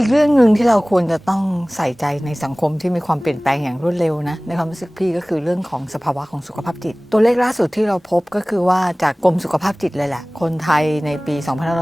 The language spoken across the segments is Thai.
อีกเรื่องหนึ่งที่เราควรจะต้องใส่ใจในสังคมที่มีความเปลี่ยนแปลงอย่างรวดเร็วนะในความรู้สึกพี่ก็คือเรื่องของสภาวะของสุขภาพจิต ตัวเลขล่าสุดที่เราพบก็คือว่าจากกรมสุขภาพจิตเลยแหละ คนไทยในปี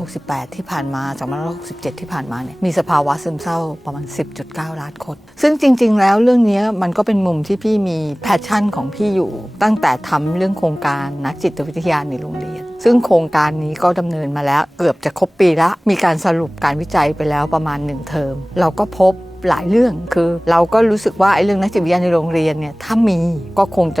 2568 ที่ผ่านมา2567 ที่ผ่านมาเนี่ยมีสภาวะซึมเศร้าประมาณ 10.9 ล้านคน ซึ่งจริง ๆ แล้วเรื่องนี้มันก็เป็นมุมที่พี่มีแพชชั่นของพี่อยู่ ตั้งแต่ทำเรื่องโครงการนักจิตวิทยาในโรงเรียนซึ่งโครงการนี้ก็ดำเนินมาแล้วเกือบจะครบปีละมีการสรุปการวิจัยไปแล้วประมาณหนึ่งเทอม เราก็พบหลายเรื่องคือเราก็รู้สึกว่าไอ้เรื่องนักจิตวิทยาในโรงเรียนเนี่ยถ้ามีก็คงจ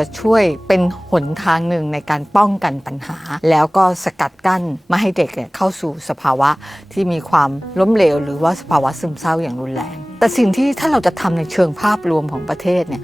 ะช่วยเป็นหนทางหนึ่งในการป้องกันปัญหา แล้วก็สกัดกั้นไม่ให้เด็กเนี่ยเข้าสู่สภาวะที่มีความล้มเหลว หรือว่าสภาวะซึมเศร้าอย่างรุนแรง แต่สิ่งที่ถ้าเราจะทำในเชิงภาพรวมของประเทศเนี่ย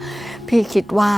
พี่คิดว่า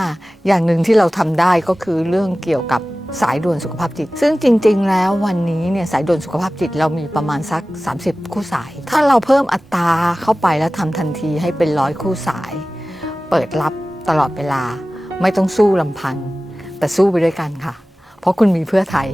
อย่างหนึ่งที่เราทำได้ก็คือเรื่องเกี่ยวกับ สายด่วนสุขภาพจิต ซึ่งจริง ๆ แล้ววันนี้เนี่ยสายด่วนสุขภาพจิตเรามีประมาณสัก 30 คู่สาย ถ้าเราเพิ่มอัตราเข้าไปแล้วทำทันทีให้เป็นร้อยคู่สาย เปิดรับตลอดเวลา ไม่ต้องสู้ลำพัง แต่สู้ไปด้วยกันค่ะ เพราะคุณมีเพื่อไทย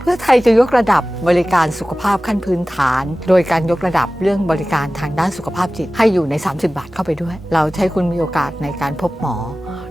เพื่อไทยจะยกระดับบริการสุขภาพขั้นพื้นฐาน โดยการยกระดับเรื่องบริการทางด้านสุขภาพจิตให้อยู่ใน 30 บาทเข้าไปด้วย เราใช้คุณมีโอกาสในการพบหมอ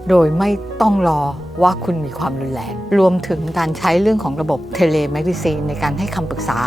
โดยไม่ต้องรอว่าคุณมีความรุนแรง รวมถึงการใช้เรื่องของระบบเทเลมดิซีนในการให้คำปรึกษา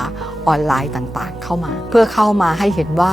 ออนไลน์ต่างๆ เข้ามา เพื่อเข้ามาให้เห็นว่า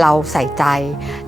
เราใส่ใจ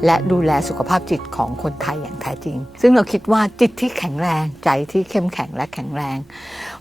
และดูแลสุขภาพจิตของคนไทยอย่างแท้จริง ซึ่งเราคิดว่าจิตที่แข็งแรงใจที่เข้มแข็งและแข็งแรง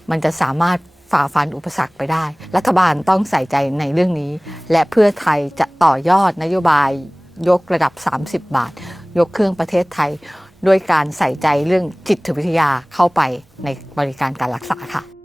มันจะสามารถ ฝ่าฟันอุปสรรคไปได้ รัฐบาลต้องใส่ใจในเรื่องนี้ และเพื่อไทยจะต่อยอดนโยบายยกระดับ 30 บาท ยกเครื่องประเทศไทย ด้วยการใส่ใจเรื่องจิตวิทยาเข้าไปในบริการการรักษาค่ะ